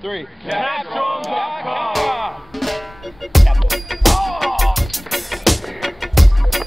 three. Capstrong.com.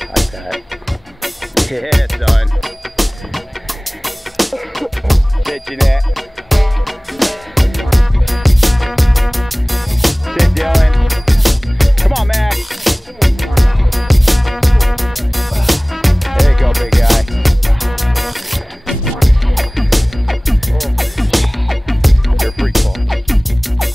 Like that. Yeah, son.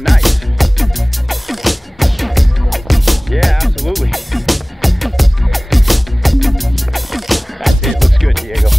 nice. Yeah, absolutely. That's it. Looks good, Diego.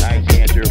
Nice, Andrew.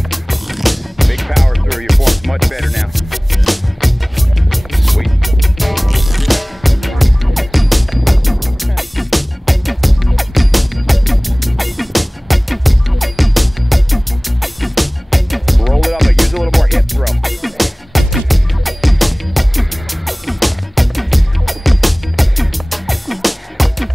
Big power through. Your much better now.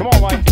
Come on, Mike.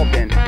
open.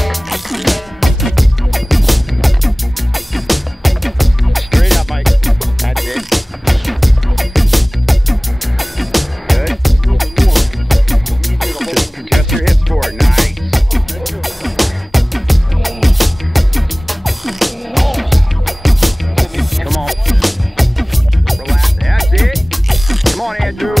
Come on, Andrew.